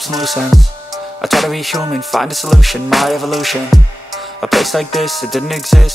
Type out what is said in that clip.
tie up some I try to be human, find a solution, my evolution. A place like this, it didn't exist.